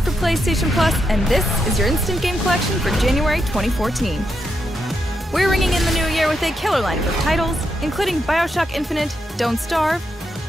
for PlayStation Plus, and this is your instant game collection for January 2014. We're ringing in the new year with a killer lineup of titles, including Bioshock Infinite, Don't Starve,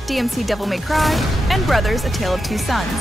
DMC Devil May Cry, and Brothers A Tale of Two Sons.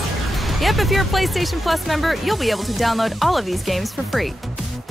Yep, if you're a PlayStation Plus member, you'll be able to download all of these games for free.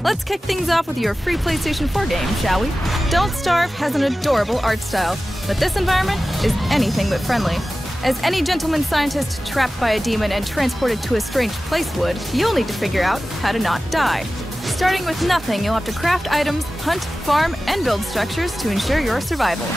Let's kick things off with your free PlayStation 4 game, shall we? Don't Starve has an adorable art style, but this environment is anything but friendly. As any gentleman scientist trapped by a demon and transported to a strange place would, you'll need to figure out how to not die. Starting with nothing, you'll have to craft items, hunt, farm, and build structures to ensure your survival.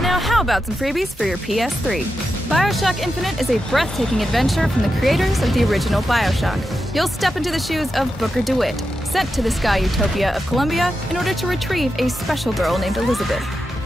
Now, how about some freebies for your PS3? Bioshock Infinite is a breathtaking adventure from the creators of the original Bioshock. You'll step into the shoes of Booker DeWitt, sent to the Sky Utopia of Columbia in order to retrieve a special girl named Elizabeth.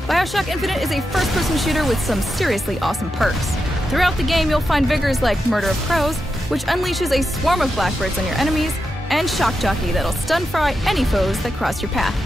Bioshock Infinite is a first person shooter with some seriously awesome perks. Throughout the game, you'll find vigors like Murder of Crows, which unleashes a swarm of blackbirds on your enemies, and Shock Jockey that'll stun fry any foes that cross your path.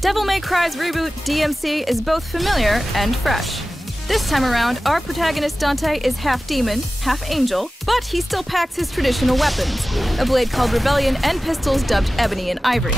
Devil May Cry's reboot DMC is both familiar and fresh. This time around, our protagonist Dante is half demon, half angel, but he still packs his traditional weapons a blade called Rebellion and pistols dubbed Ebony and Ivory.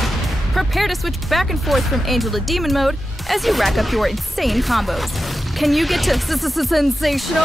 Prepare to switch back and forth from angel to demon mode as you rack up your insane combos. Can you get to sensational?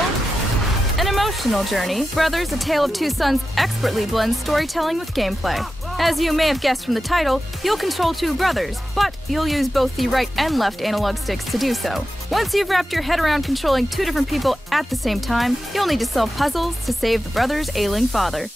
An emotional journey, Brothers A Tale of Two Sons expertly blends storytelling with gameplay. As you may have guessed from the title, you'll control two brothers, but you'll use both the right and left analog sticks to do so. Once you've wrapped your head around controlling two different people at the same time, you'll need to solve puzzles to save the brother's ailing father.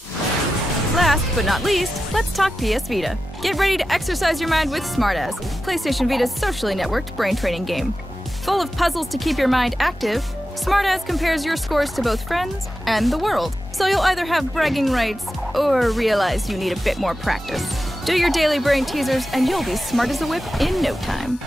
Last but not least, let's talk PS Vita. Get ready to exercise your mind with Smart As, PlayStation Vita's socially networked brain training game. Full of puzzles to keep your mind active, Smart As compares your scores to both friends and the world. So you'll either have bragging rights or realize you need a bit more practice. Do your daily brain teasers and you'll be smart as a whip in no time.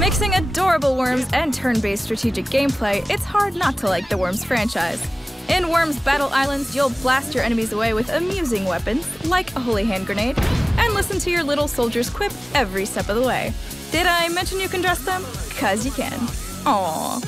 Mixing adorable worms and turn based strategic gameplay, it's hard not to like the Worms franchise. In Worms Battle Islands, you'll blast your enemies away with amusing weapons, like a holy hand grenade, and listen to your little soldiers quip every step of the way. Did I mention you can dress them? Cause you can. Aww.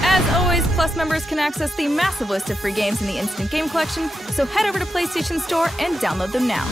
As always, Plus members can access the massive list of free games in the Instant Game Collection, so head over to PlayStation Store and download them now.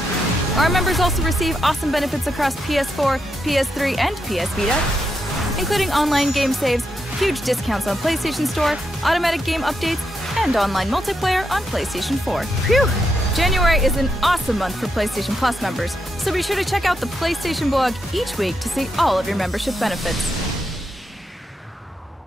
Our members also receive awesome benefits across PS4, PS3, and PS Vita, including online game saves, huge discounts on PlayStation Store, automatic game updates, and online multiplayer on PlayStation 4. Phew! January is an awesome month for PlayStation Plus members, so be sure to check out the PlayStation blog each week to see all of your membership benefits.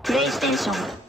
PlayStation